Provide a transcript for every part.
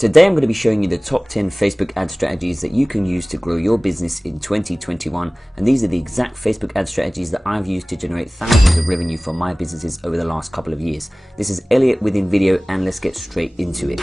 Today I'm going to be showing you the top 10 Facebook ad strategies that you can use to grow your business in 2021 and these are the exact Facebook ad strategies that I've used to generate thousands of revenue for my businesses over the last couple of years. This is Elliot with InVideo and let's get straight into it.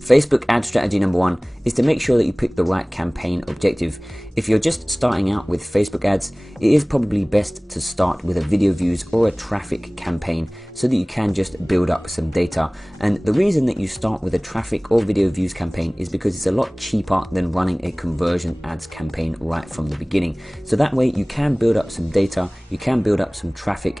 Facebook ad strategy number one is to make sure that you pick the right campaign objective. If you're just starting out with Facebook ads, it is probably best to start with a video views or a traffic campaign so that you can just build up some data. And the reason that you start with a traffic or video views campaign is because it's a lot cheaper than running a conversion ads campaign right from the beginning. So that way you can build up some data, you can build up some traffic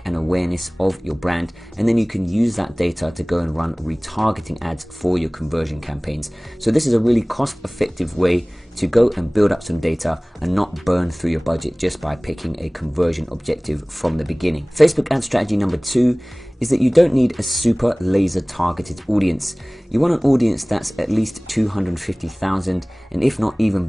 and awareness of your brand, and then you can use that data to go and run retargeting ads for your conversion campaigns. So this is a really cost effective way to go and build up some data and not burn through your budget just by picking a conversion objective from the beginning. Facebook ad strategy number two is that you don't need a super laser targeted audience. You want an audience that's at least 250,000 and if not even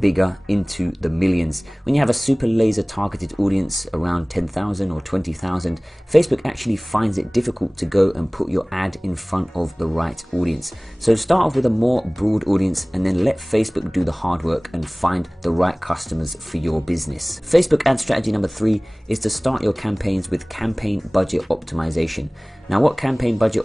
bigger into the millions. When you have a super laser targeted audience around 10,000 or 20,000, Facebook actually finds it difficult to go and put your ad in front of the right audience. So start off with a more broad audience and then let Facebook do the hard work and find the right customers for your business. Facebook ad strategy number three is to start your campaigns with campaign budget optimization. Now what campaign budget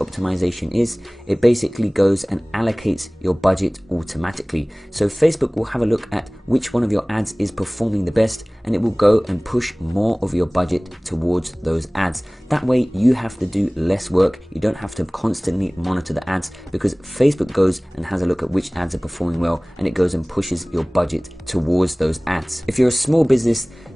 optimization is, it basically goes and allocates your budget automatically. So Facebook will have a look at which one of your ads is performing the best and it will go and push more of your budget towards those ads. That way you have to do less work. You don't have to constantly monitor the ads because Facebook goes and has a look at which ads are performing well and it goes and pushes your budget towards those ads. If you're a small business,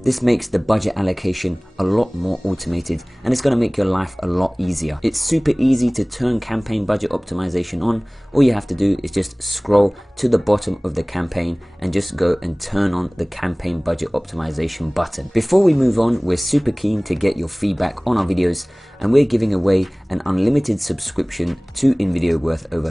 this makes the budget allocation a lot more automated and it's going to make your life a lot easier. It's super easy to turn campaign budget optimization on. All you have to do is just scroll to the bottom of the campaign and just go and turn on the campaign budget optimization button. Before we move on, we're super keen to get your feedback on our videos and we're giving away an unlimited subscription to InVideo worth over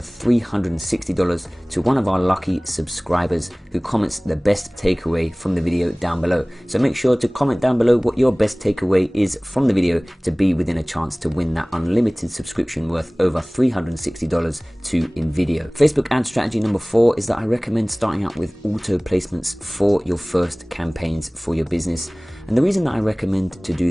$360 to one of our lucky subscribers who comments the best takeaway from the video down below. So make sure to comment down below what your best takeaway is from the video to be within a chance to win that unlimited subscription worth over $360 to InVideo. Facebook ad strategy number four is that I recommend starting out with auto placements for your first campaigns for your business. And the reason that I recommend to do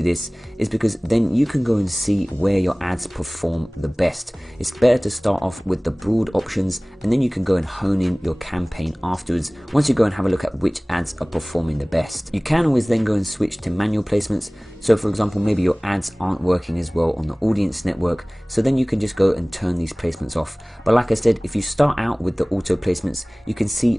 this is because then you can go and see where your ads perform the best. It's better to start off with the broad options and then you can go and hone in your campaign afterwards once you go and have a look at which ads are performing the best. You can always then go and switch to manual placements. So for example, maybe your ads aren't working as well on the audience network. So then you can just go and turn these placements off. But like I said, if you start out with the auto placements, you can see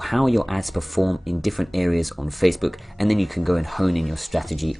how your ads perform in different areas on Facebook and then you can go and hone in your strategy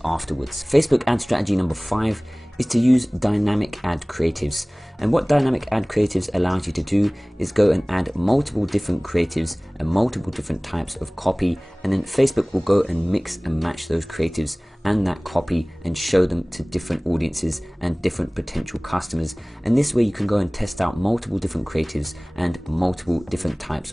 afterwards. Facebook ad strategy number five is to use dynamic ad creatives. And what dynamic ad creatives allows you to do is go and add multiple different creatives and multiple different types of copy. And then Facebook will go and mix and match those creatives and that copy and show them to different audiences and different potential customers. And this way you can go and test out multiple different creatives and multiple different types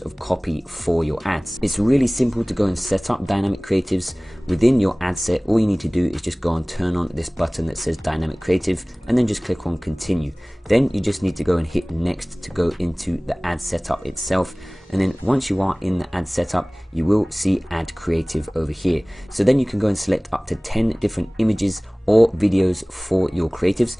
of copy for your ads. It's really simple to go and set up dynamic creatives within your ad set. All you need to do is just go and turn on this button that says dynamic creative and then just click on continue. Then you just need to go and hit next to go into the ad setup itself and then once you are in the ad setup you will see ad creative over here so then you can go and select up to 10 different images or videos for your creatives.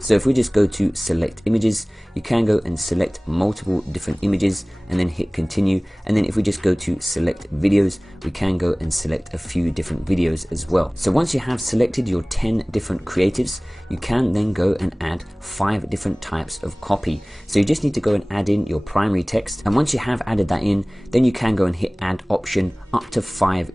So if we just go to select images, you can go and select multiple different images and then hit continue. And then if we just go to select videos, we can go and select a few different videos as well. So once you have selected your 10 different creatives, you can then go and add five different types of copy. So you just need to go and add in your primary text. And once you have added that in, then you can go and hit add option up to five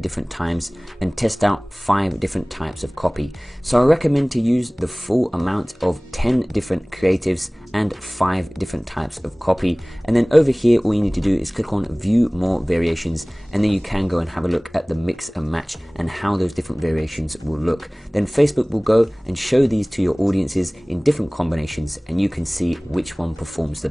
different times and test out five different types of copy. So I recommend to use the full amount of 10 different creatives and five different types of copy. And then over here, all you need to do is click on view more variations. And then you can go and have a look at the mix and match and how those different variations will look. Then Facebook will go and show these to your audiences in different combinations and you can see which one performs the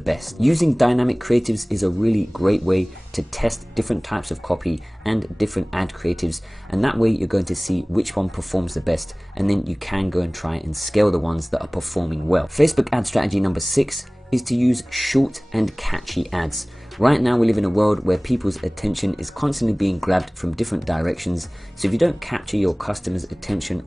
best. Using dynamic creatives is a really great way to test different types of copy and different ad creatives. And that way you're going to see which one performs the best. And then you can go and try and scale the ones that are performing well. Facebook ad strategy number six is to use short and catchy ads. Right now, we live in a world where people's attention is constantly being grabbed from different directions. So, if you don't capture your customers' attention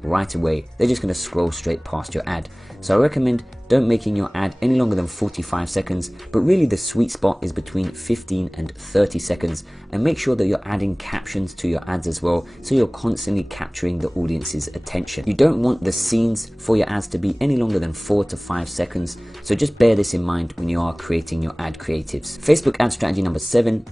right away, they're just going to scroll straight past your ad. So, I recommend don't making your ad any longer than 45 seconds, but really the sweet spot is between 15 and 30 seconds. And make sure that you're adding captions to your ads as well, so you're constantly capturing the audience's attention. You don't want the scenes for your ads to be any longer than 4 to 5 seconds, so just bear this in mind when you are creating your ad creatives. Facebook ad strategy number 7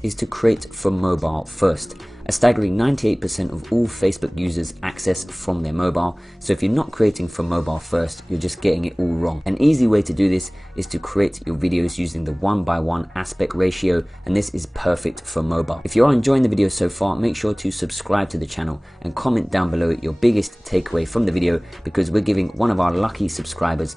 is to create for mobile first. A staggering 98% of all Facebook users access from their mobile, so if you're not creating for mobile first, you're just getting it all wrong. An easy way to do this is to create your videos using the one by one aspect ratio, and this is perfect for mobile. If you're enjoying the video so far, make sure to subscribe to the channel and comment down below your biggest takeaway from the video because we're giving one of our lucky subscribers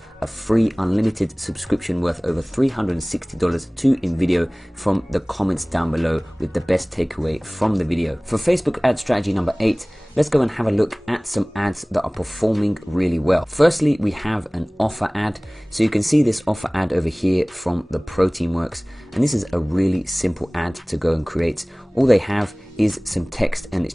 a free unlimited subscription worth over $360 to InVideo from the comments down below with the best takeaway from the video. For Facebook ad strategy number eight, let's go and have a look at some ads that are performing really well. Firstly, we have an offer ad. So you can see this offer ad over here from the Protein Works. And this is a really simple ad to go and create. All they have is some text and it's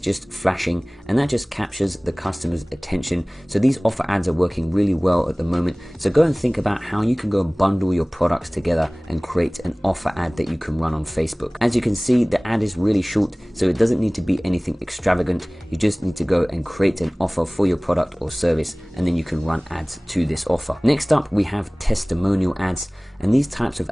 just flashing and that just captures the customer's attention. So these offer ads are working really well at the moment. So go and think about how you can go and bundle your products together and create an offer ad that you can run on Facebook. As you can see, the ad is really short, so it doesn't need to be anything extravagant. You just need to go and create an offer for your product or service and then you can run ads to this offer. Next up, we have testimonial ads and these types of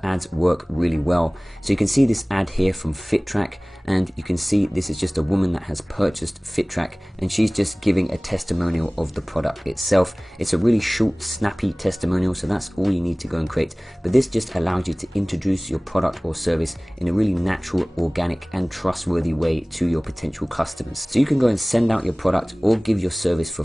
ads work really well. So you can see this ad here from FitTrack and you can see this is just a woman that has purchased FitTrack and she's just giving a testimonial of the product itself. It's a really short, snappy testimonial, so that's all you need to go and create. But this just allows you to introduce your product or service in a really natural, organic, and trustworthy way to your potential customers. So you can go and send out your product or give your service for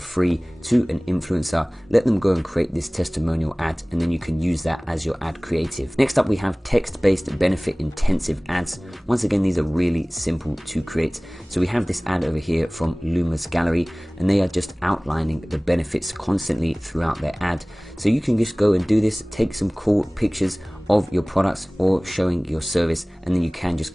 free to an influencer, let them go and create this testimonial ad, and then you can use that as your ad creative. Next up, we have text based benefit intensive ads. Once again, these are really simple to create. So we have this ad over here from Luma's Gallery, and they are just outlining the benefits constantly throughout their ad. So you can just go and do this, take some cool pictures of your products or showing your service and then you can just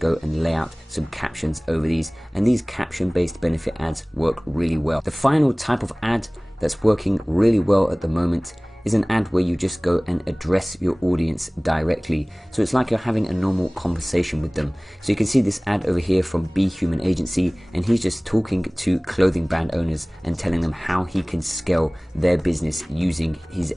go and lay out some captions over these and these caption based benefit ads work really well. The final type of ad that's working really well at the moment is an ad where you just go and address your audience directly. So it's like you're having a normal conversation with them. So you can see this ad over here from Be Human Agency, and he's just talking to clothing brand owners and telling them how he can scale their business using his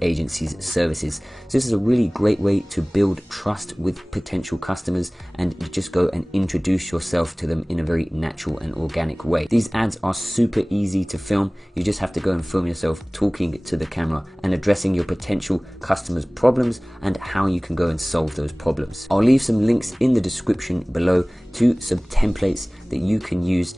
agency's services. So this is a really great way to build trust with potential customers and you just go and introduce yourself to them in a very natural and organic way. These ads are super easy to film. You just have to go and film yourself talking to the camera and addressing your potential customers' problems and how you can go and solve those problems. I'll leave some links in the description below to some templates that you can use.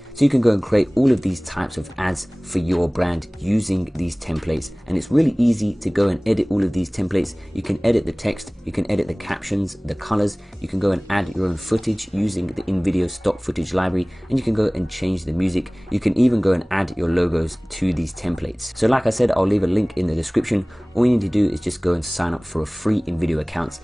So you can go and create all of these types of ads for your brand using these templates. And it's really easy to go and edit all of these templates. You can edit the text you can edit the captions the colors. You can go and add your own footage using the InVideo stock footage library and you can go and change the music. You can even go and add your logos to these templates. So like I said I'll leave a link in the description. All you need to do is just go and sign up for a free InVideo account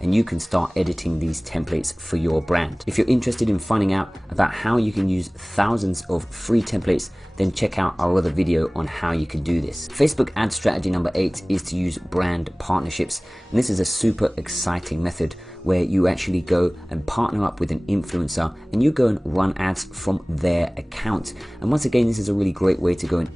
and you can start editing these templates for your brand. If you're interested in finding out about how you can use thousands of free templates, then check out our other video on how you can do this. Facebook ad strategy number eight is to use brand partnerships. And this is a super exciting method where you actually go and partner up with an influencer and you go and run ads from their account. And once again, this is a really great way to go and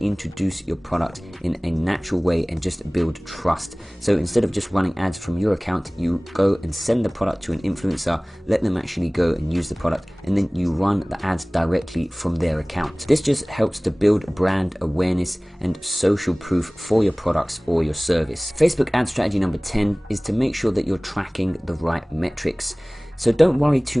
introduce your product in a natural way and just build trust. So instead of just running ads from your account, you go and send the product to an influencer, let them actually go and use the product, and then you run the ads directly from their account. This just helps to build brand awareness and social proof for your products or your service. Facebook ad strategy number 10 is to make sure that you're tracking the right metrics. So don't worry too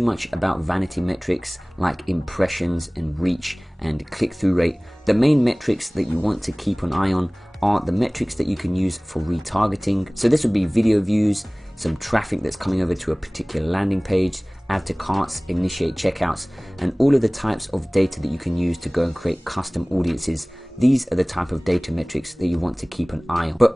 much about vanity metrics like impressions and reach and click through rate. The main metrics that you want to keep an eye on are the metrics that you can use for retargeting. So this would be video views, some traffic that's coming over to a particular landing page, add to carts, initiate checkouts, and all of the types of data that you can use to go and create custom audiences. These are the type of data metrics that you want to keep an eye on. But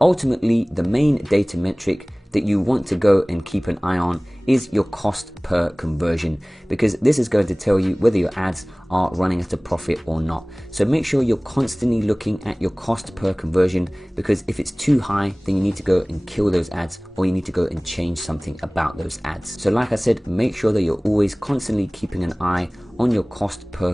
ultimately, the main data metric that you want to go and keep an eye on is your cost per conversion because this is going to tell you whether your ads are running at a profit or not. So make sure you're constantly looking at your cost per conversion because if it's too high, then you need to go and kill those ads or you need to go and change something about those ads. So like I said, make sure that you're always constantly keeping an eye on your cost per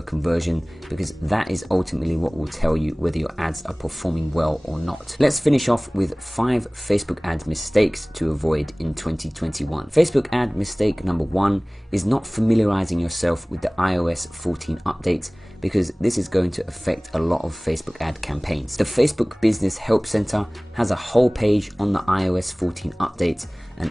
conversion because that is ultimately what will tell you whether your ads are performing well or not. Let's finish off with five Facebook ad mistakes to avoid in 2021. Facebook ad mistake number one is not familiarizing yourself with the iOS 14 update because this is going to affect a lot of Facebook ad campaigns. The Facebook Business Help Center has a whole page on the iOS 14 update and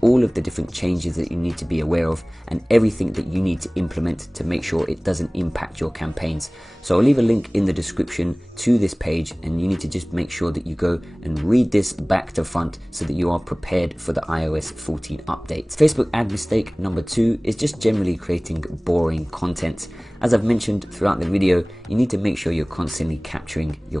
all of the different changes that you need to be aware of and everything that you need to implement to make sure it doesn't impact your campaigns. So I'll leave a link in the description to this page and you need to just make sure that you go and read this back to front so that you are prepared for the iOS 14 update. Facebook ad mistake number two is just generally creating boring content. As I've mentioned throughout the video, you need to make sure you're constantly capturing your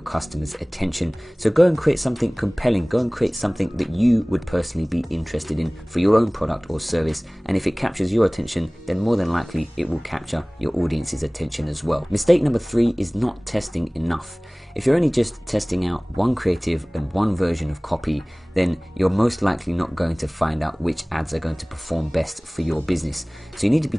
customers' attention. So go and create something compelling, go and create something that you would personally be interested in for your own product or service. And if it captures your attention, then more than likely it will capture your audience's attention as well. Mistake number three is not testing enough. If you're only just testing out one creative and one version of copy, then you're most likely not going to find out which ads are going to perform best for your business. So you need to be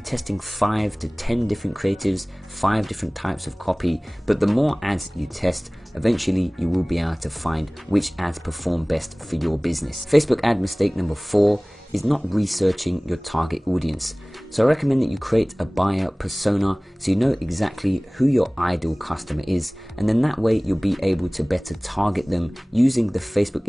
testing five to 10 different creatives, five different types of copy, but the more ads you test, eventually you will be able to find which ads perform best for your business. Facebook ad mistake number four is not researching your target audience. So I recommend that you create a buyer persona so you know exactly who your ideal customer is and then that way you'll be able to better target them using the Facebook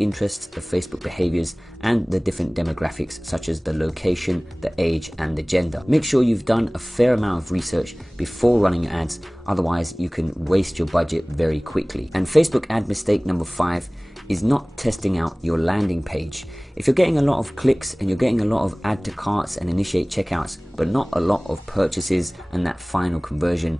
interests, the Facebook behaviors and the different demographics such as the location, the age and the gender. Make sure you've done a fair amount of research before running your ads otherwise you can waste your budget very quickly. And Facebook ad mistake number 5 is not testing out your landing page. If you're getting a lot of clicks and you're getting a lot of add to carts and initiate checkouts, but not a lot of purchases and that final conversion,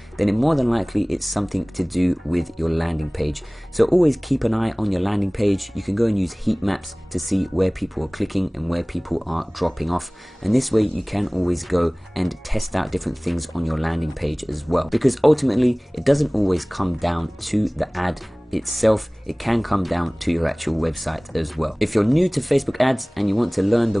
then it more than likely it's something to do with your landing page. So always keep an eye on your landing page. You can go and use heat maps to see where people are clicking and where people are dropping off. And this way you can always go and test out different things on your landing page as well. Because ultimately it doesn't always come down to the ad itself, it can come down to your actual website as well. If you're new to Facebook ads and you want to learn the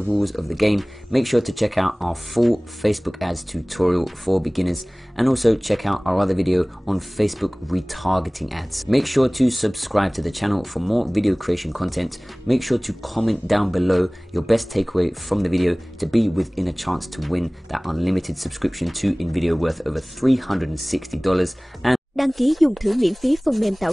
rules of the game, make sure to check out our full Facebook ads tutorial for beginners and also check out our other video on Facebook retargeting ads. Make sure to subscribe to the channel for more video creation content. Make sure to comment down below your best takeaway from the video to be within a chance to win that unlimited subscription to InVideo worth over $360 and Đăng ký dùng thử miễn phí phần mềm tạo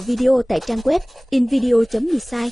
video tại trang web invideo.design.